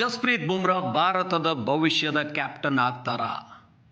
ಜಸ್ಪ್ರೀತ್ ಬುಮ್ರಾ ಭಾರತದ ಭವಿಷ್ಯದ ಕ್ಯಾಪ್ಟನ್ ಆಗ್ತಾರಾ?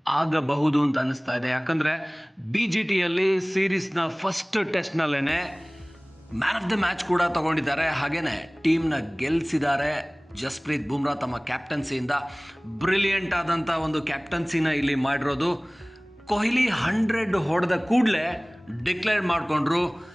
ಆಗಬಹುದು ಅಂತ ಅನಿಸ್ತಾ ಇದೆ. ಯಾಕಂದ್ರೆ ಬಿ ಜಿ ಟಿಯಲ್ಲಿ ಸೀರೀಸ್ನ ಫಸ್ಟ್ ಟೆಸ್ಟ್ನಲ್ಲೇನೆ ಮ್ಯಾನ್ ಆಫ್ ದ ಮ್ಯಾಚ್ ಕೂಡ ತಗೊಂಡಿದ್ದಾರೆ. ಹಾಗೇನೆ ಟೀಮ್ನ ಗೆಲ್ಲಿಸಿದ್ದಾರೆ ಜಸ್ಪ್ರೀತ್ ಬುಮ್ರಾ ತಮ್ಮ ಕ್ಯಾಪ್ಟನ್ಸಿಯಿಂದ ಬ್ರಿಲಿಯಂಟ್ ಆದಂಥ ಒಂದು ಕ್ಯಾಪ್ಟನ್ಸಿನ ಇಲ್ಲಿ ಮಾಡಿರೋದು. ಕೊಹ್ಲಿ ಹಂಡ್ರೆಡ್ ಹೊಡೆದ ಕೂಡಲೇ ಡಿಕ್ಲೇರ್ ಮಾಡಿಕೊಂಡ್ರು.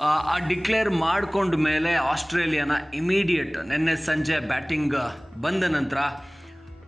ಆ ಡಿಕ್ಲೇರ್ ಮಾಡ್ಕೊಂಡ ಮೇಲೆ ಆಸ್ಟ್ರೇಲಿಯಾನ ಇಮಿಡಿಯೇಟ್ ನಿನ್ನೆ ಸಂಜೆ ಬ್ಯಾಟಿಂಗ್ ಬಂದ ನಂತರ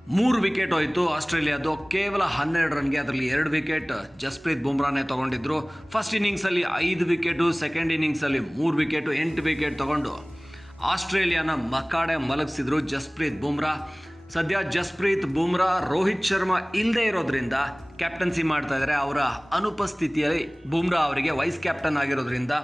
ಮೂರು ವಿಕೆಟ್ ಹೋಯಿತು. ಆಸ್ಟ್ರೇಲಿಯಾದು ಕೇವಲ ಹನ್ನೆರಡು ರನ್ಗೆ ಅದರಲ್ಲಿ ಎರಡು ವಿಕೆಟ್ ಜಸ್ಪ್ರೀತ್ ಬುಮ್ರಾನೇ ತೊಗೊಂಡಿದ್ರು. ಫಸ್ಟ್ ಇನ್ನಿಂಗ್ಸಲ್ಲಿ ಐದು ವಿಕೆಟು, ಸೆಕೆಂಡ್ ಇನ್ನಿಂಗ್ಸಲ್ಲಿ ಮೂರು ವಿಕೆಟು, ಎಂಟು ವಿಕೆಟ್ ತೊಗೊಂಡು ಆಸ್ಟ್ರೇಲಿಯಾನ ಮಕಾಡೆ ಮಲಗಿಸಿದ್ರು ಜಸ್ಪ್ರೀತ್ ಬುಮ್ರಾ. ಸದ್ಯ ಜಸ್ಪ್ರೀತ್ ಬುಮ್ರಾ, ರೋಹಿತ್ ಶರ್ಮಾ ಇಲ್ಲದೆ ಇರೋದ್ರಿಂದ ಕ್ಯಾಪ್ಟನ್ಸಿ ಮಾಡ್ತಾ ಇದ್ದಾರೆ ಅವರ ಅನುಪಸ್ಥಿತಿಯಲ್ಲಿ ಬುಮ್ರಾ ಅವರಿಗೆ ವೈಸ್ ಕ್ಯಾಪ್ಟನ್ ಆಗಿರೋದ್ರಿಂದ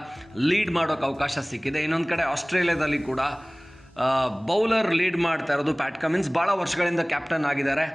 ಲೀಡ್ ಮಾಡೋಕೆ ಅವಕಾಶ ಸಿಕ್ಕಿದೆ. ಇನ್ನೊಂದು ಕಡೆ ಆಸ್ಟ್ರೇಲಿಯಾದಲ್ಲಿ ಕೂಡ ಬೌಲರ್ ಲೀಡ್ ಮಾಡ್ತಾ ಇರೋದು ಪ್ಯಾಟ್ ಕಮಿನ್ಸ್ ಭಾಳ ವರ್ಷಗಳಿಂದ ಕ್ಯಾಪ್ಟನ್ ಆಗಿದ್ದಾರೆ.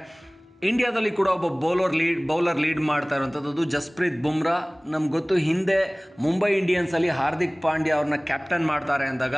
ಇಂಡಿಯಾದಲ್ಲಿ ಕೂಡ ಒಬ್ಬ ಬೌಲರ್ ಲೀಡ್ ಬೌಲರ್ ಲೀಡ್ ಮಾಡ್ತಾ ಇರುವಂಥದ್ದು ಜಸ್ಪ್ರೀತ್ ಬುಮ್ರಾ. ನಮ್ಗೆ ಗೊತ್ತು ಹಿಂದೆ ಮುಂಬೈ ಇಂಡಿಯನ್ಸಲ್ಲಿ ಹಾರ್ದಿಕ್ ಪಾಂಡ್ಯ ಅವ್ರನ್ನ ಕ್ಯಾಪ್ಟನ್ ಮಾಡ್ತಾರೆ ಅಂದಾಗ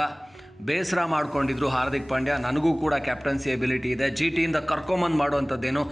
ಬೇಸರ ಮಾಡ್ಕೊಂಡಿದ್ರು ಹಾರ್ದಿಕ್ ಪಾಂಡ್ಯ. ನನಗೂ ಕೂಡ ಕ್ಯಾಪ್ಟನ್ಸಿ ಎಬಿಲಿಟಿ ಇದೆ. ಜಿ ಟಿಯಿಂದ ಕರ್ಕೊಂಬಂದು ಮಾಡುವಂಥದ್ದೇನು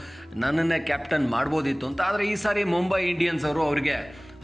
ನನ್ನನ್ನೇ ಕ್ಯಾಪ್ಟನ್ ಮಾಡ್ಬೋದಿತ್ತು ಅಂತ. ಆದರೆ ಈ ಸಾರಿ ಮುಂಬೈ ಇಂಡಿಯನ್ಸ್ ಅವರು ಅವರಿಗೆ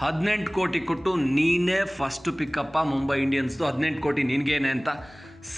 ಹದಿನೆಂಟು ಕೋಟಿ ಕೊಟ್ಟು ನೀನೇ ಫಸ್ಟ್ ಪಿಕ್ಕಪ್ಪ ಮುಂಬೈ ಇಂಡಿಯನ್ಸ್ದು ಹದಿನೆಂಟು ಕೋಟಿ ನಿನಗೇನೆ ಅಂತ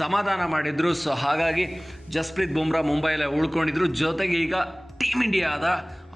ಸಮಾಧಾನ ಮಾಡಿದರು. ಸೊ ಹಾಗಾಗಿ ಜಸ್ಪ್ರೀತ್ ಬುಮ್ರಾ ಮುಂಬೈಲೇ ಉಳ್ಕೊಂಡಿದ್ರು. ಜೊತೆಗೆ ಈಗ ಟೀಮ್ ಇಂಡಿಯಾದ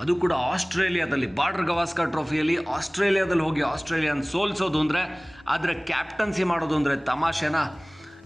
ಅದು ಕೂಡ ಆಸ್ಟ್ರೇಲಿಯಾದಲ್ಲಿ ಬಾರ್ಡರ್ ಗವಾಸ್ಕರ್ ಟ್ರೋಫಿಯಲ್ಲಿ ಆಸ್ಟ್ರೇಲಿಯಾದಲ್ಲಿ ಹೋಗಿ ಆಸ್ಟ್ರೇಲಿಯನ್ ಸೋಲ್ಸೋದು ಅಂದರೆ, ಆದರೆ ಕ್ಯಾಪ್ಟನ್ಸಿ ಮಾಡೋದು ಅಂದರೆ ತಮಾಷೆನ?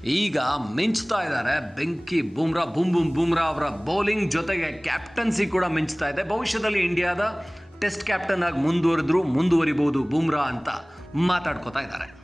ಈಗ ಮಿಂಚ್ತಾ ಇದ್ದಾರೆ. ಬೆಂಕಿ, ಬುಮ್ರಾ, ಬುಮ್ ಬುಮ್ ಬುಮ್ರಾ ಅವರ ಬೌಲಿಂಗ್ ಜೊತೆಗೆ ಕ್ಯಾಪ್ಟನ್ಸಿ ಕೂಡ ಮಿಂಚ್ತಾ ಇದೆ. ಭವಿಷ್ಯದಲ್ಲಿ ಇಂಡಿಯಾದ ಟೆಸ್ಟ್ ಕ್ಯಾಪ್ಟನ್ ಆಗಿ ಮುಂದುವರೆದ್ರು, ಮುಂದುವರಿಬಹುದು ಬುಮ್ರಾ ಅಂತ ಮಾತಾಡ್ಕೋತಾ ಇದ್ದಾರೆ.